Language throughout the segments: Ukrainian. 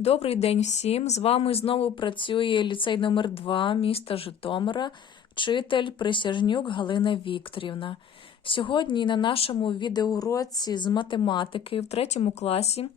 Добрий день всім! З вами знову працює ліцей номер 2 міста Житомира, вчитель Присяжнюк Галина Вікторівна. Сьогодні на нашому відеоуроці з математики в третьому класі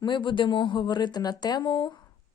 ми будемо говорити на тему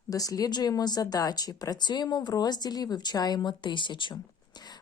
Досліджуємо задачі. Працюємо в розділі Вивчаємо тисячу.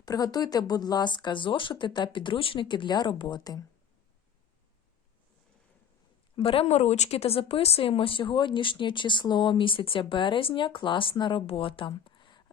Приготуйте, будь ласка, зошити та підручники для роботи. Беремо ручки та записуємо сьогоднішнє число місяця березня класна робота.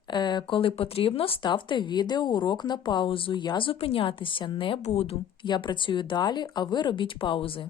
Е, коли потрібно, ставте відеоурок на паузу. Я зупинятися не буду. Я працюю далі, а ви робіть паузи.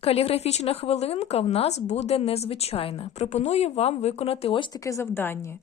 Каліграфічна хвилинка в нас буде незвичайна. Пропоную вам виконати ось таке завдання.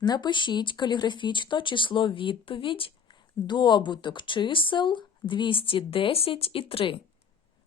Напишіть каліграфічно число відповідь, добуток чисел 210 і 3.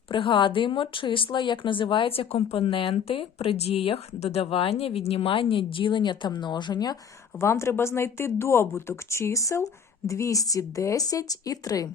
Пригадуємо числа, як називаються компоненти при діях додавання, віднімання, ділення та множення. Вам треба знайти добуток чисел 210 і 3.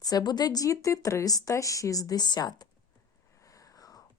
Це буде діти 360.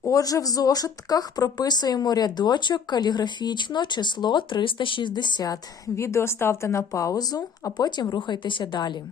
Отже, в зошитках прописуємо рядочок каліграфічно число 360. Відео ставте на паузу, а потім рухайтеся далі.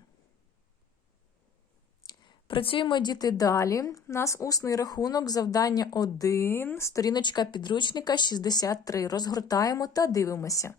Працюємо діти далі. У нас усний рахунок, завдання 1, сторіночка підручника 63. Розгортаємо та дивимося.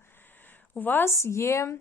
У вас є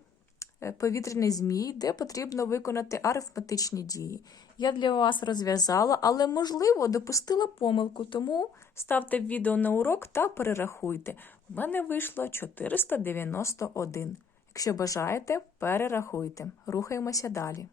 повітряний змій, де потрібно виконати арифметичні дії. Я для вас розв'язала, але, можливо, допустила помилку, тому ставте відео на урок та перерахуйте. У мене вийшло 491. Якщо бажаєте, перерахуйте. Рухаємося далі.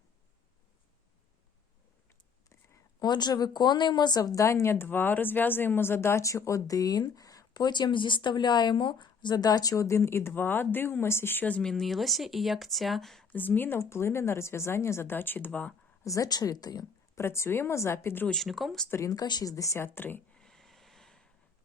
Отже, виконуємо завдання 2, розв'язуємо задачу 1, потім зіставляємо задачі 1 і 2, дивимося, що змінилося і як ця зміна вплине на розв'язання задачі 2. Зачитую. Працюємо за підручником, сторінка 63.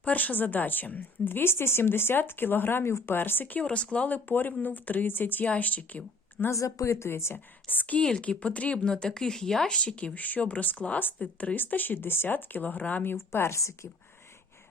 Перша задача. 270 кг персиків розклали порівну в 30 ящиків. Нас запитується, скільки потрібно таких ящиків, щоб розкласти 360 кг персиків.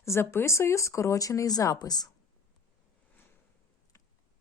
Записую скорочений запис.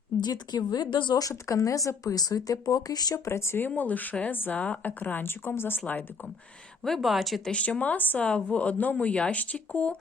Дітки, ви до зошитка не записуйте поки що, працюємо лише за екранчиком, за слайдиком. Ви бачите, що маса в одному ящику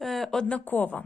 е, однакова.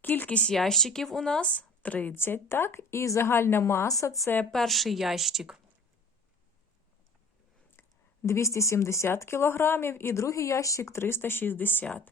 Кількість ящиків у нас 30, так? І загальна маса це перший ящик 270 кг, і другий ящик 360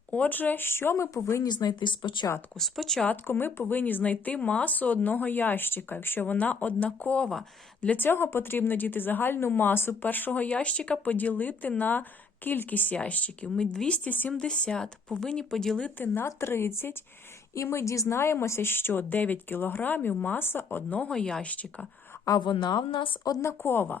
Отже, що ми повинні знайти спочатку? Спочатку ми повинні знайти масу одного ящика, якщо вона однакова. Для цього потрібно діти загальну масу першого ящика поділити на кількість ящиків. Ми 270 повинні поділити на 30 і ми дізнаємося, що 9 кг маса одного ящика, а вона в нас однакова.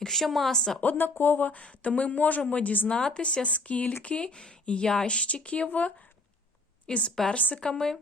Якщо маса однакова, то ми можемо дізнатися, скільки ящиків із персиками,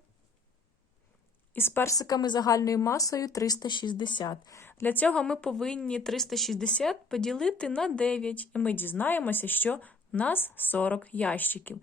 із персиками загальною масою 360. Для цього ми повинні 360 поділити на 9, і ми дізнаємося, що в нас 40 ящиків.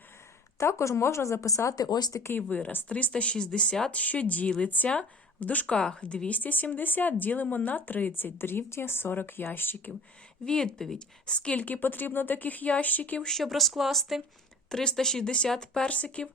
Також можна записати ось такий вираз: 360, що ділиться в дужках 270 ділимо на 30, дорівнює 40 ящиків. Відповідь: скільки потрібно таких ящиків, щоб розкласти 360 персиків?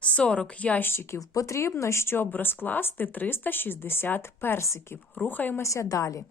40 ящиків потрібно, щоб розкласти 360 персиків. Рухаємося далі.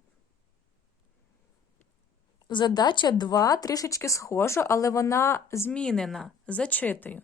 Задача 2 трішечки схожа, але вона змінена. Зачитую.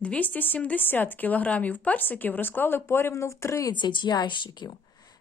270 кг персиків розклали порівну в 30 ящиків.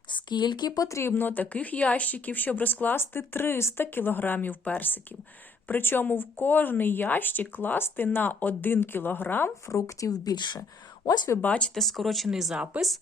Скільки потрібно таких ящиків, щоб розкласти 300 кг персиків? Причому в кожний ящик класти на 1 кг фруктів більше. Ось ви бачите скорочений запис.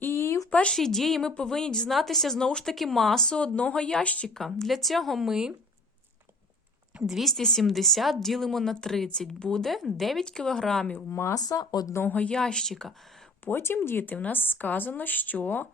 І в першій дії ми повинні дізнатися знову ж таки масу одного ящика. Для цього ми 270 ділимо на 30, буде 9 кг маса одного ящика. Потім, діти, в нас сказано, що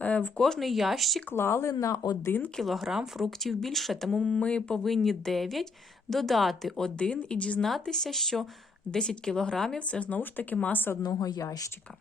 е, в кожний ящик клали на 1 кг фруктів більше, тому ми повинні 9 додати 1 і дізнатися, що 10 кг це знову ж таки маса одного ящика.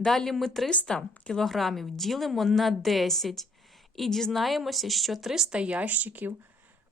Далі ми 300 кг ділимо на 10 і дізнаємося, що 300 ящиків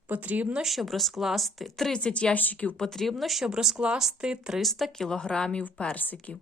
потрібно, щоб розкласти 30 ящиків потрібно, щоб розкласти 300 кг персиків.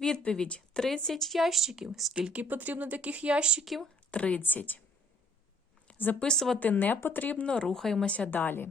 Відповідь 30 ящиків. Скільки потрібно таких ящиків? 30. Записувати не потрібно, рухаємося далі.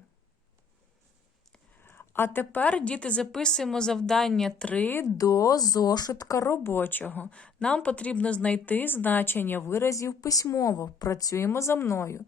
А тепер, діти, записуємо завдання 3 до зошитка робочого. Нам потрібно знайти значення виразів письмово. Працюємо за мною.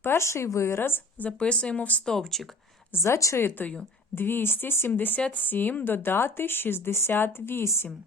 Перший вираз записуємо в стовпчик. Зачитую 277 додати 68.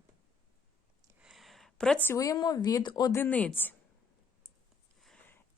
Працюємо від одиниць.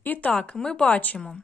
І так, ми бачимо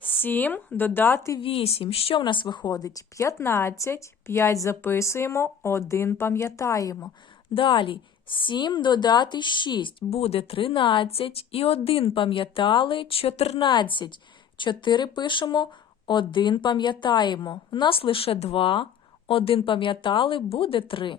7 додати 8. Що в нас виходить? 15. 5 записуємо, 1 пам'ятаємо. Далі 7 додати 6 буде 13. І 1 пам'ятали 14. 4 пишемо, 1 пам'ятаємо. У нас лише 2. 1 пам'ятали, буде 3.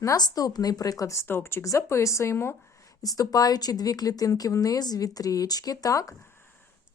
Наступний приклад стовпчик записуємо, відступаючи дві клітинки вниз від трієчки, так?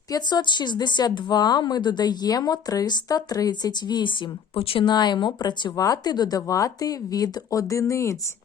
562 ми додаємо 338. Починаємо працювати, додавати від одиниць.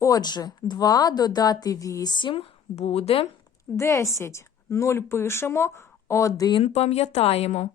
Отже, 2 додати 8 буде 10. 0 пишемо, 1 пам'ятаємо.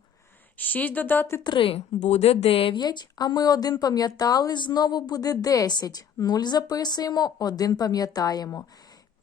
6 додати 3 буде 9, а ми 1 пам'ятали, знову буде 10. 0 записуємо, 1 пам'ятаємо.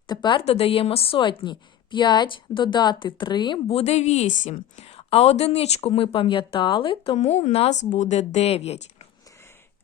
Тепер додаємо сотні. 5 додати 3 буде 8. А одиничку ми пам'ятали, тому в нас буде 9.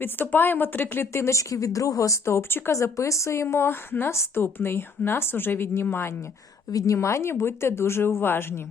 Відступаємо три клітиночки від другого стовпчика, записуємо наступний. У нас уже віднімання. У відніманні будьте дуже уважні.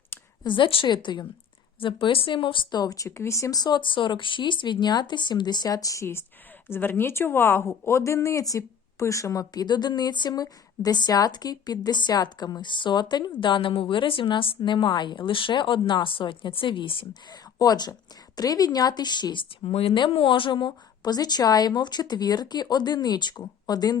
Зачитую. Записуємо в стовпчик 846 відняти 76. Зверніть увагу, одиниці пишемо під одиницями, десятки під десятками. Сотень в даному виразі в нас немає. Лише одна сотня це 8. Отже, 3 відняти 6 ми не можемо. Позичаємо в четвірки одиничку, один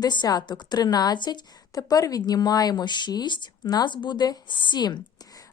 десяток, 13. Тепер віднімаємо 6, у нас буде 7.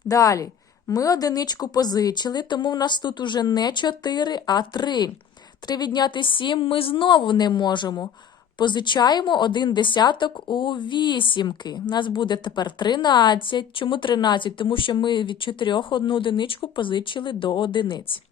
Далі. Ми одиничку позичили, тому в нас тут уже не 4, а 3. 3 відняти 7 ми знову не можемо. Позичаємо один десяток у вісімки. У нас буде тепер 13. Чому 13? Тому що ми від 4 одну одиничку позичили до одиниць.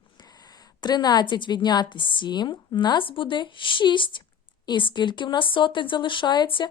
13 відняти 7, у нас буде 6. І скільки в нас сотень залишається?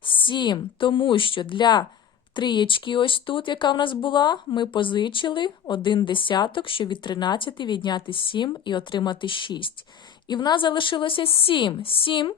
7. Тому що для трієчки ось тут, яка в нас була, ми позичили один десяток, щоб від 13 відняти 7 і отримати 6. І в нас залишилося 7. 7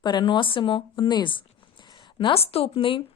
переносимо вниз. Наступний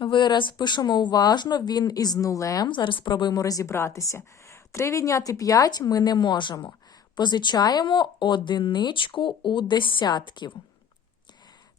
вираз пишемо уважно, він із нулем. Зараз спробуємо розібратися. 3 відняти 5 ми не можемо. Позичаємо одиничку у десятків.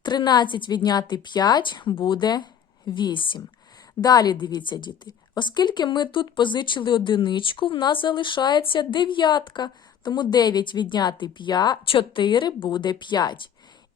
13 відняти 5 буде 8. Далі дивіться, діти. Оскільки ми тут позичили одиничку, в нас залишається дев'ятка. Тому 9 відняти 5, 4 буде 5.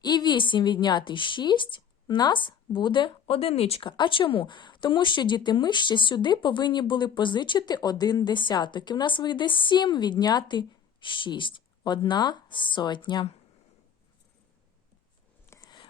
І 8 відняти 6 в нас буде одиничка. А чому? Тому що, діти, ми ще сюди повинні були позичити один десяток. І в нас вийде 7 відняти 6. Одна сотня.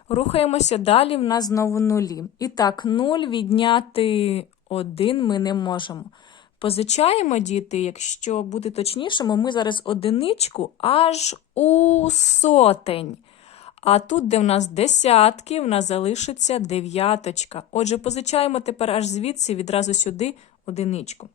Рухаємося далі, в нас знову нулі. І так, 0 відняти 1 ми не можемо. Позичаємо, діти, якщо бути точнішими, ми зараз одиничку аж у сотень. А тут, де в нас десятки, в нас залишиться дев'яточка. Отже, позичаємо тепер аж звідси відразу сюди одиничку.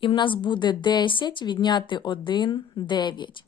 І в нас буде 10 відняти 1, 9.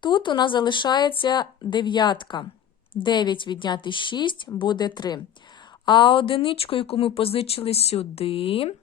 Тут у нас залишається дев'ятка. 9 відняти 6 буде 3. А одиничку, яку ми позичили сюди,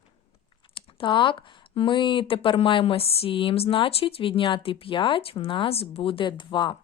так, ми тепер маємо 7, значить, відняти 5 в нас буде 2.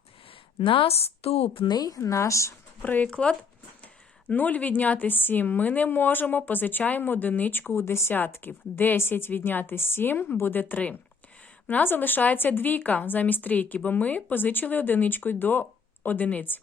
Наступний наш приклад. 0 відняти 7 ми не можемо, позичаємо одиничку у десятків. 10 відняти 7 буде 3. У нас залишається двійка замість трійки, бо ми позичили одиничку до одиниць.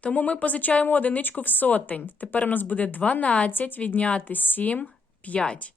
Тому ми позичаємо одиничку в сотень. Тепер у нас буде 12 відняти 7, 5.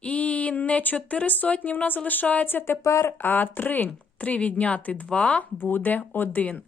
І не 4 сотні в нас залишається тепер, а 3. 3 відняти 2 буде 1.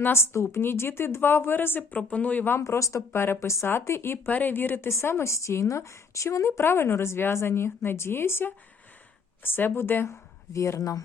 Наступні діти два вирази пропоную вам просто переписати і перевірити самостійно, чи вони правильно розв'язані. Надіюся, все буде вірно.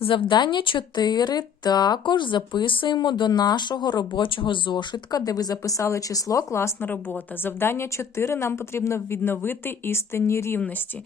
Завдання 4 також записуємо до нашого робочого зошитка, де ви записали число класна робота. Завдання 4 нам потрібно відновити істинні рівності.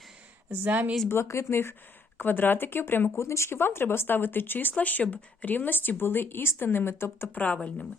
Замість блакитних квадратиків, прямокутничків, вам треба ставити числа, щоб рівності були істинними, тобто правильними.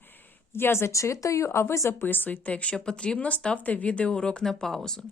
Я зачитаю, а ви записуйте. Якщо потрібно, ставте відеоурок на паузу.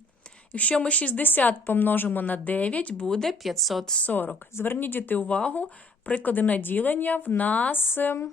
Якщо ми 60 помножимо на 9, буде 540. Зверніть діти увагу, приклади наділення в нас ем,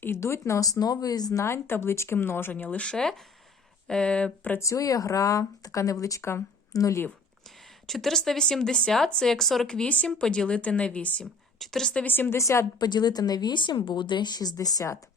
йдуть на основі знань таблички множення. Лише е, працює гра, така невеличка нулів. 480 це як 48 поділити на 8. 480 поділити на 8 буде 60.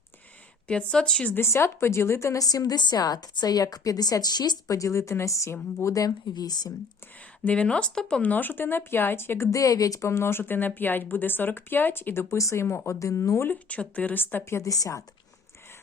560 поділити на 70. Це як 56 поділити на 7 буде 8. 90 помножити на 5. Як 9 помножити на 5 буде 45. І дописуємо 1 0 450.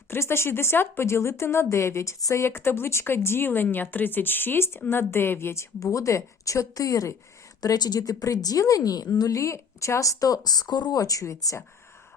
360 поділити на 9. Це як табличка ділення 36 на 9 буде 4. До речі, діти при діленні нулі часто скорочуються,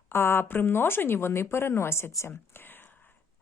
а при множенні вони переносяться.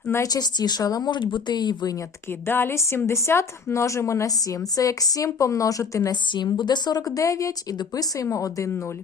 Найчастіше, але можуть бути і винятки. Далі 70 множимо на 7. Це як 7 помножити на 7 буде 49 і дописуємо 1 0.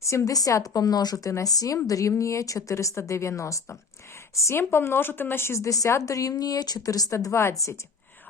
70 помножити на 7 дорівнює 490. 7 помножити на 60 дорівнює 420.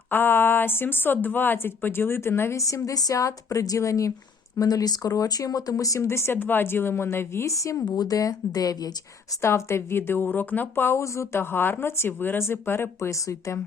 А 720 поділити на 80 при діленні минулі скорочуємо, тому 72 ділимо на 8 буде 9. Ставте відеоурок на паузу та гарно ці вирази переписуйте.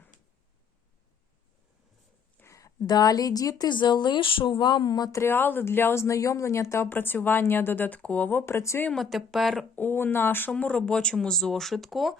Далі, діти, залишу вам матеріали для ознайомлення та опрацювання додатково. Працюємо тепер у нашому робочому зошитку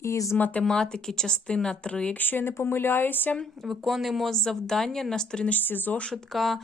із математики частина 3, якщо я не помиляюся. Виконуємо завдання на сторіночці зошитка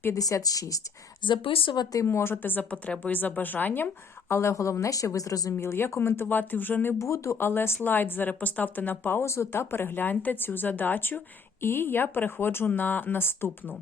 56. Ем, Записувати можете за потребою і за бажанням, але головне, що ви зрозуміли. Я коментувати вже не буду, але слайд зараз поставте на паузу та перегляньте цю задачу, і я переходжу на наступну.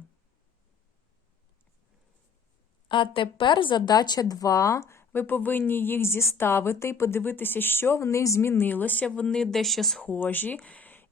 А тепер задача 2. Ви повинні їх зіставити і подивитися, що в них змінилося, вони дещо схожі.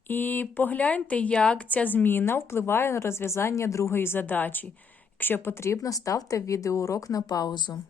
І погляньте, як ця зміна впливає на розв'язання другої задачі. Якщо потрібно, ставте відеоурок на паузу.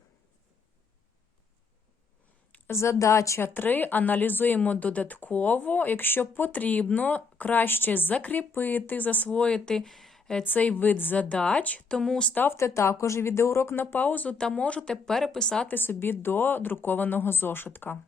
Задача 3. Аналізуємо додатково. Якщо потрібно, краще закріпити, засвоїти е, цей вид задач, тому ставте також відеоурок на паузу та можете переписати собі до друкованого зошитка.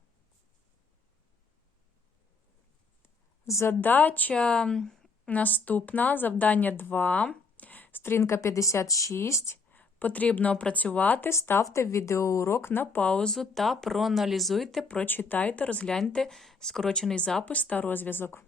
Задача наступна, завдання 2, сторінка 56. Потрібно опрацювати, ставте відеоурок на паузу та проаналізуйте, прочитайте, розгляньте скорочений запис та розв'язок.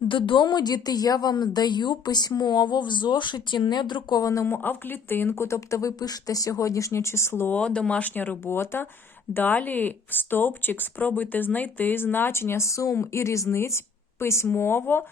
Додому, діти, я вам даю письмово в зошиті, не друкованому, а в клітинку. Тобто ви пишете сьогоднішнє число, домашня робота. Далі в стовпчик спробуйте знайти значення сум і різниць письмово,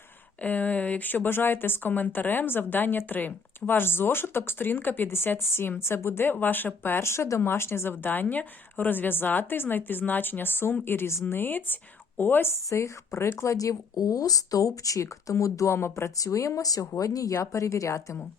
якщо бажаєте з коментарем завдання 3. Ваш зошиток, сторінка 57. Це буде ваше перше домашнє завдання розв'язати, знайти значення сум і різниць. Ось цих прикладів у стовпчик. Тому дома працюємо. Сьогодні я перевірятиму.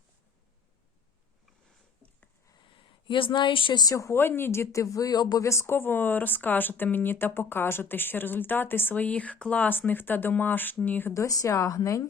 Я знаю, що сьогодні, діти, ви обов'язково розкажете мені та покажете ще результати своїх класних та домашніх досягнень.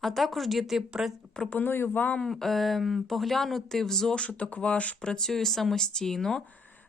А також, діти, пропоную вам е, поглянути в зошиток ваш працюю самостійно.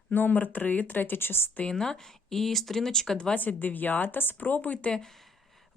номер 3, третя частина, і сторіночка 29. Спробуйте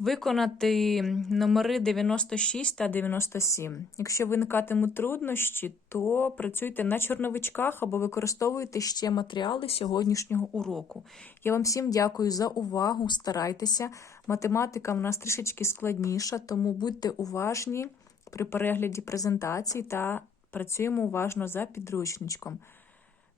виконати номери 96 та 97. Якщо виникатимуть труднощі, то працюйте на чорновичках або використовуйте ще матеріали сьогоднішнього уроку. Я вам всім дякую за увагу. Старайтеся. Математика в нас трішечки складніша, тому будьте уважні при перегляді презентацій та працюємо уважно за підручничком.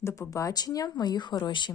До побачення, мої хороші!